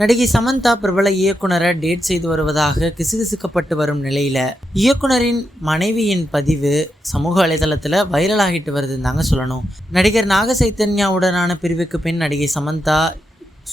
நடிகை சமந்தா பிரபல இயக்குனரை டேட் செய்து வருவதாக கிசுகிசுக்கப்பட்டு வரும் நிலையில இயக்குனரின் மனைவியின் பதிவு சமூக வலைதளத்தில் வைரலாகிட்டு வருதுன்னு தாங்க சொல்லணும். நடிகர் நாக சைத்தன்யாவுடனான பிரிவுக்கு பின் நடிகை சமந்தா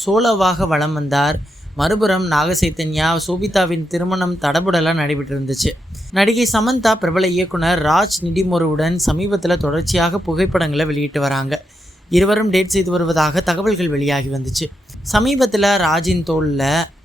சோலோவாக வலம் வந்தார். மறுபுறம் நாகசைத்தன்யா சோபிதாவின் திருமணம் தடபுடலாக நடைபெற்று இருந்துச்சு நடிகை சமந்தா பிரபல இயக்குனர் ராஜ் நிடிமொருவுடன் சமீபத்தில் தொடர்ச்சியாக புகைப்படங்களை வெளியிட்டு வராங்க. இருவரும் டேட் செய்து வருவதாக தகவல்கள் வெளியாகி வந்துச்சு. சமீபத்தில் ராஜின் தோளில்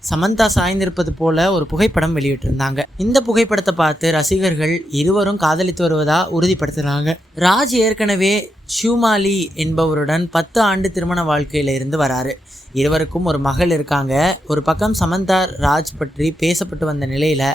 சமந்தா சாய்ந்திருப்பது போல ஒரு புகைப்படம் வெளியிட்டிருந்தாங்க. இந்த புகைப்படத்தை பார்த்து ரசிகர்கள் இருவரும் காதலித்து வருவதா உறுதிப்படுத்துகிறாங்க ராஜ் ஏற்கனவே ஷூமாலி என்பவருடன் பத்து ஆண்டு திருமண வாழ்க்கையில இருந்து வராரு. இருவருக்கும் ஒரு மகள் இருக்காங்க. ஒரு பக்கம் சமந்தா ராஜ் பற்றி பேசப்பட்டு வந்த நிலையில்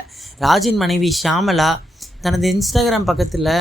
ராஜின் மனைவி ஷியாமலா தனது இன்ஸ்டாகிராம் பக்கத்தில்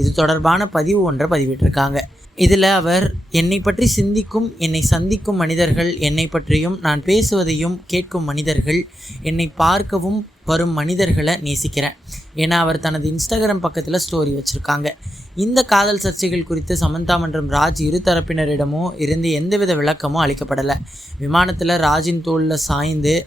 இது தொடர்பான பதிவு ஒன்றை பதிவிட்டிருக்காங்க. இதில் அவர் என்னை பற்றி சிந்திக்கும் என்னை சந்திக்கும் மனிதர்கள் என்னை பற்றியும் நான் பேசுவதையும் கேட்கும் மனிதர்கள் என்னை பார்க்கவும் வரும் மனிதர்களை நேசிக்கிறேன். ஏன்னா அவர் தனது இன்ஸ்டாகிராம் பக்கத்தில் ஸ்டோரி வச்சுருக்காங்க. இந்த காதல் சர்ச்சைகள் குறித்து சமந்தா மற்றும் ராஜ் இரு தரப்பினரிடமும் இருந்து எந்தவித விளக்கமும் அளிக்கப்படலை. விமானத்தில் ராஜின் தோளில் சாய்ந்து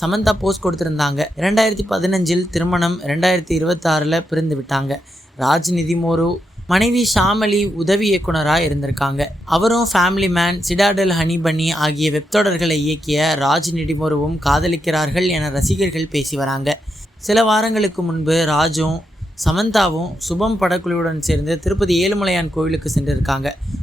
சமந்தா போஸ்ட் கொடுத்துருந்தாங்க. ரெண்டாயிரத்தி பதினஞ்சில் திருமணம் ரெண்டாயிரத்தி இருபத்தாறில் பிரிந்து விட்டாங்க. ராஜ் நிதிமோரு மனைவி ஷாமலி உதவி இயக்குனராக இருந்திருக்காங்க. அவரும் ஃபேமிலி மேன் சிடாடல் ஹனி பனி ஆகிய வெப்தொடர்களை இயக்கிய ராஜ் நிடிமோருவும் காதலிக்கிறார்கள் என ரசிகர்கள் பேசி வராங்க. சில வாரங்களுக்கு முன்பு ராஜும் சமந்தாவும் சுபம் படக்குழுவுடன் சேர்ந்து திருப்பதி ஏழுமலையான் கோவிலுக்கு சென்றிருக்காங்க.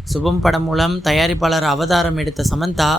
சுபம் படம் மூலம் தயாரிப்பாளர் அவதாரம் எடுத்த சமந்தா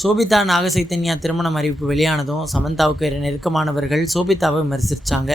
சோபிதா நாகசைத்தன்யா திருமணம் அறிவிப்பு வெளியானதும் சமந்தாவுக்கு நெருக்கமானவர்கள் சோபிதாவை விமர்சித்தாங்க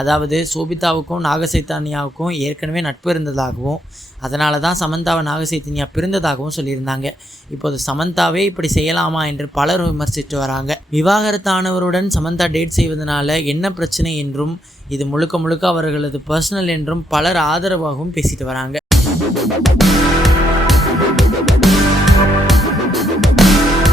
அதாவது சோபிதாவுக்கும் நாகசைத்தன்யாவுக்கும் ஏற்கனவே நட்பு இருந்ததாகவும் அதனால தான் சமந்தாவை நாகசைத்தன்யா பிறந்ததாகவும் சொல்லியிருந்தாங்க. இப்போது சமந்தாவே இப்படி செய்யலாமா என்று பலர் விமர்சித்து வராங்க. விவாகரத்தானவருடன் சமந்தா டேட் செய்வதனால என்ன பிரச்சனை என்றும் இது முழுக்க முழுக்க அவர்களது பர்சனல் என்றும் பலர் ஆதரவாகவும் பேசிட்டு வராங்க.